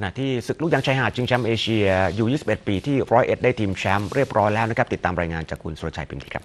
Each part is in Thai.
ขณะที่ศึกลูกยางชายหาดชิงแชมป์เอเชียยู21 ปีที่ร้อยเอ็ดได้ทีมแชมป์เรียบร้อยแล้วนะครับ ติดตามรายงานจากคุณสุรชัยพิมพ์ดีครับ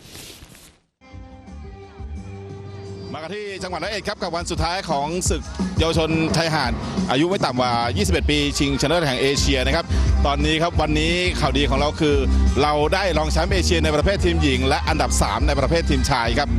มากันที่จังหวัดร้อยเอ็ดครับกับวันสุดท้ายของศึกเยาวชนชายหาดอายุไม่ต่ำกว่า 21 ปี ชิงชนะเลิศแห่งเอเชียนะครับตอนนี้ครับวันนี้ข่าวดีของเราคือ เราได้รองแชมป์เอเชียในประเภททีมหญิง และอันดับ 3 ในประเภททีมชายครับ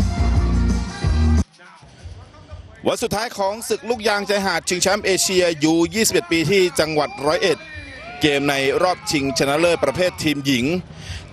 วันสุดท้ายของศึกลูกยางชายหาดชิงแชมป์เอเชียยู21 ปีที่จังหวัดร้อยเอ็ดเกมในรอบชิงชนะเลิศประเภททีมหญิง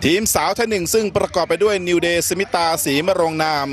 ทีมสาวไทยหนึ่งซึ่งประกอบไปด้วยนิวเดย์สมิตาสีมะรงนาม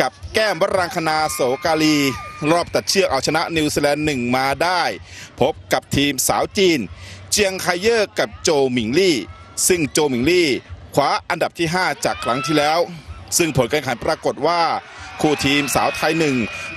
กับแก้มวรังคณาโสกาลี รอบตัดเชือกเอาชนะนิวซีแลนด์หนึ่งมาได้ พบกับทีมสาวจีน เจียงไคเยอร์กับโจหมิงลี่ ซึ่งโจหมิงลี่คว้าอันดับที่ 5 จากครั้งที่แล้ว ซึ่งผลการแข่งขันปรากฏว่า คู่ทีมสาวไทยหนึ่ง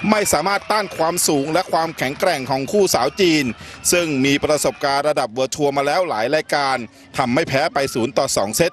ไม่สามารถต้านความสูงและความแข็งแกร่งของคู่สาวจีน ซึ่งมีประสบการณ์ระดับเวอร์ทัวร์มาแล้วหลายรายการทำไม่แพ้ไป 0 ต่อ 2 เซต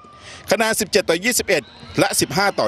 คะแนน 17 ต่อ 21 และ 15 ต่อ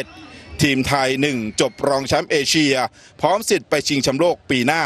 21 ทีมไทย 1 จบรองแชมป์เอเชีย พร้อมสิทธิ์ไปชิงแชมป์โลกปีหน้า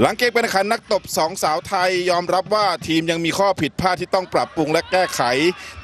หลังเกมการแข่งขันนักตบสองสาวไทยยอมรับว่าทีมยังมีข้อผิดพลาดที่ต้องปรับปรุงและแก้ไข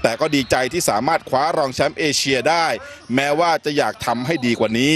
แต่ก็ดีใจที่สามารถคว้ารองแชมป์เอเชียได้ แม้ว่าจะอยากทำให้ดีกว่านี้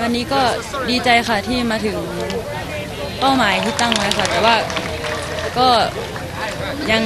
วันนี้ก็ดีใจค่ะที่มาถึงเป้าหมายที่ตั้งไว้ค่ะ แต่ว่าก็ยัง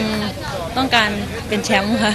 ต้องการเป็นแชมป์ค่ะ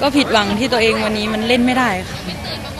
ก็ผิดหวังที่ตัวเองวันนี้มันเล่นไม่ได้ค่ะ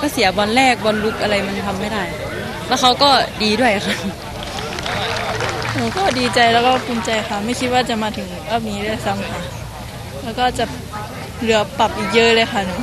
ก็เสียบอลแรกบอลลุกอะไรมันทำไม่ได้ แล้วเขาก็ดีด้วยค่ะ หนูก็ดีใจแล้วก็ภูมิใจค่ะ ไม่คิดว่าจะมาถึงรอบนี้ด้วยซ้ำค่ะ แล้วก็จะเหลือปรับอีกเยอะเลยค่ะหนู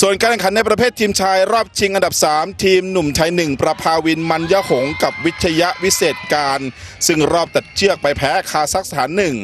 ส่วนการแข่งขันในประเภททีมชายรอบชิงอันดับ 3 ทีมหนุ่มไทยหนึ่งประภาวินมันยะหงกับวิชยะวิเศษการ ซึ่งรอบตัดเชือกไปแพ้คาซัคสถานหนึ่ง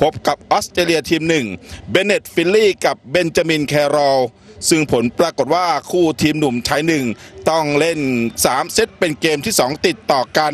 พบกับออสเตรเลียทีมหนึ่งเบเนตฟิลลี่กับเบนจามินแครอลซึ่งผลปรากฏว่าคู่ทีมหนุ่มไทยหนึ่งต้องเล่น 3 เซตเป็นเกมที่ 2 ติดต่อกัน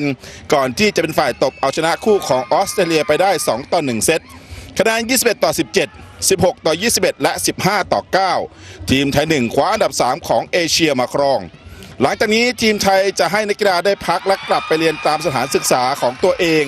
ก่อนที่จะเป็นฝ่ายตบเอาชนะคู่ของออสเตรเลียไปได้ 2 ต่อ 1 เซตคะแนน 21 ต่อ 17 16 ต่อ 21 และ 15 ต่อ 9 ทีมไทยหนึ่งคว้าอันดับ 3 ของเอเชียมาครอง หลังจากนี้ทีมไทยจะให้นักกีฬาได้พักและกลับไปเรียนตามสถานศึกษาของตัวเอง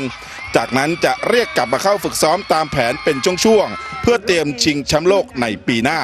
จากนั้นจะเรียกกลับมาเข้าฝึกซ้อมตามแผนเป็นช่วงๆเพื่อเตรียมชิงแชมป์โลกในปีหน้า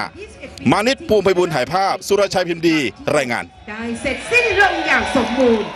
มานิตภูมิไพบุญถ่ายภาพ สุรชัยพิมพ์ดี รายงาน ได้เสร็จสิ้นลงอย่างสมบูรณ์